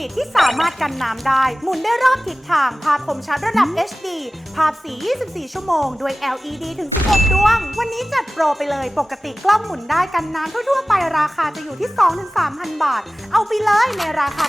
ปิดที่สามารถกันน้ำได้ หมุนได้รอบทิศทาง ภาพคมชัดระดับ HD ภาพสี 24 ชั่วโมง ด้วย LED ถึง 16 ดวง วันนี้จัดโปรไปเลย ปกติกล้องหมุนได้กันน้ำทั่วๆไปราคาจะอยู่ที่ 2-3,000 บาท เอาไปเลยในราคา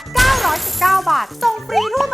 919 บาทส่งฟรีทั่ว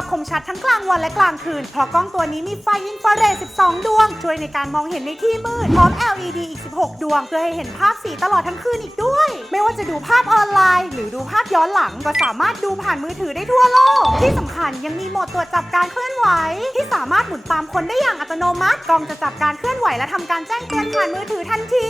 าพคมชัดทั้งกลางวันและกลางคืน เพราะกล้องตัวนี้มีไฟอินฟราเรด 12 ดวง ช่วยในการมองเห็นในที่มืด พร้อม LED อีก 16 ดวง เพื่อให้เห็นภาพสีตลอดทั้งคืนอีกด้วย ไม่ว่าจะดูภาพออนไลน์ หรือดูภาพย้อนหลังก็สามารถดูผ่านมือถือได้ทั่วโลก ที่สำคัญยังมีโหมดตรวจจับการเคลื่อนไหว ที่สามารถหมุนตามคนได้อย่างอัตโนมัติ กล้องจะจับการเคลื่อนไหวและทำการแจ้งเตือนผ่านมือถือทันที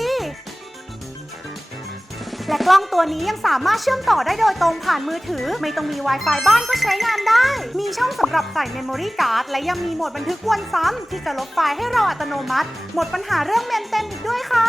และกล้องตัวนี้ยังสามารถเชื่อมต่อได้โดยตรงผ่านมือถือ ไม่ต้องมี Wi-Fi บ้านก็ใช้งานได้ มีช่องสำหรับใส่ Memory Card และยังมีโหมดบันทึกวนซ้ำที่จะลบไฟล์ให้เราอัตโนมัติ หมดปัญหาเรื่องเมมเต็มอีกด้วยค่ะ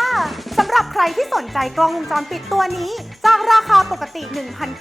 สำหรับใครที่สนใจกล้องวงจรปิดตัวนี้ จากราคาปกติ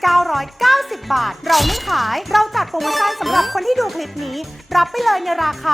1,990 บาท เราไม่ขาย เราจัดโปรโมชั่นสำหรับคนที่ดูคลิปนี้ รับไปเลยในราคา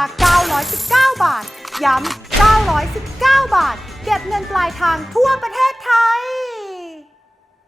919 บาท ย้ำ 919 บาท เก็บเงินปลายทางทั่วประเทศ